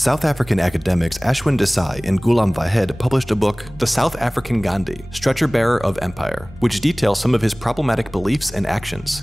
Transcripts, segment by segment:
South African academics Ashwin Desai and Ghulam Vahed published a book, The South African Gandhi, Stretcher Bearer of Empire, which details some of his problematic beliefs and actions.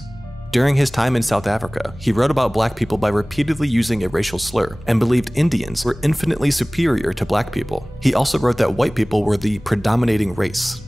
During his time in South Africa, he wrote about black people by repeatedly using a racial slur and believed Indians were infinitely superior to black people. He also wrote that white people were the predominating race,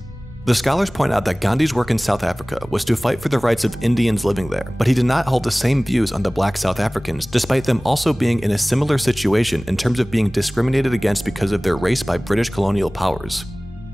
the scholars point out that Gandhi's work in South Africa was to fight for the rights of Indians living there, but he did not hold the same views on the black South Africans, despite them also being in a similar situation in terms of being discriminated against because of their race by British colonial powers.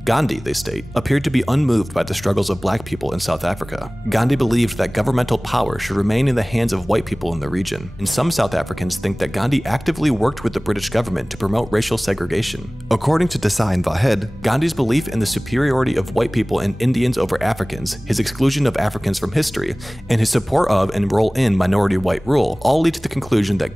Gandhi, they state, appeared to be unmoved by the struggles of black people in South Africa. Gandhi believed that governmental power should remain in the hands of white people in the region, and some South Africans think that Gandhi actively worked with the British government to promote racial segregation. According to Desai and Vahed, Gandhi's belief in the superiority of white people and Indians over Africans, his exclusion of Africans from history, and his support of and role in minority white rule all lead to the conclusion that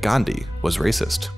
Gandhi was racist.